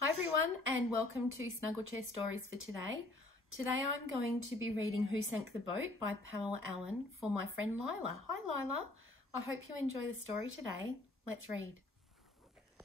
Hi everyone and welcome to Snuggle Chair Stories for today. Today I'm going to be reading Who Sank the Boat by Pamela Allen for my friend Lila. Hi Lila, I hope you enjoy the story today. Let's read.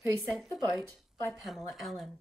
Who Sank the Boat by Pamela Allen.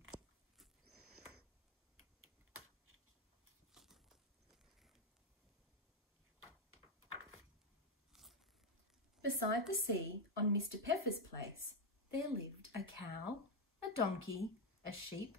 Beside the sea, on Mr. Peffer's place, there lived a cow, a donkey, a sheep,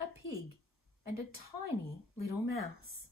a pig, and a tiny little mouse.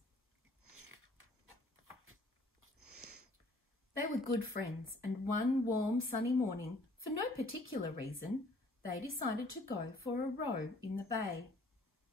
They were good friends, and one warm sunny morning, for no particular reason, they decided to go for a row in the bay.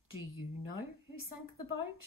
Do you know who sank the boat?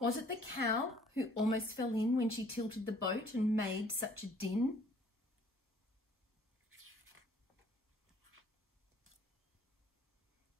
Was it the cow who almost fell in when she tilted the boat and made such a din?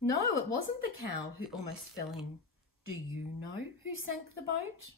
No, it wasn't the cow who almost fell in. Do you know who sank the boat?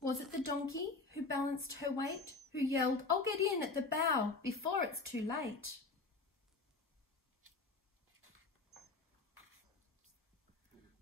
Was it the donkey who balanced her weight, who yelled, I'll get in at the bow before it's too late?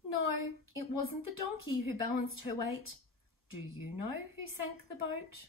No, it wasn't the donkey who balanced her weight. Do you know who sank the boat?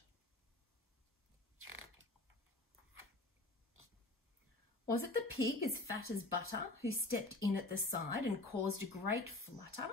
Was it the pig as fat as butter who stepped in at the side and caused a great flutter?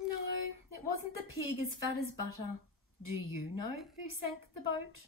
No, it wasn't the pig as fat as butter. Do you know who sank the boat?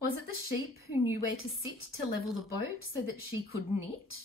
Was it the sheep who knew where to sit to level the boat so that she could knit?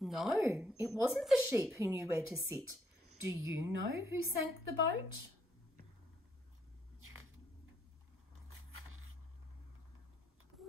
No, it wasn't the sheep who knew where to sit. Do you know who sank the boat?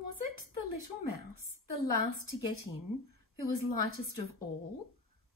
Was it the little mouse, the last to get in, who was lightest of all?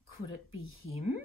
Could it be him?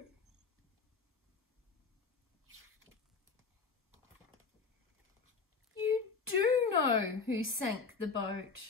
You do know who sank the boat.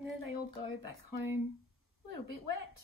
And there they all go back home, a little bit wet.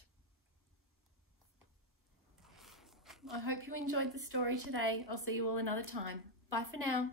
I hope you enjoyed the story today. I'll see you all another time. Bye for now.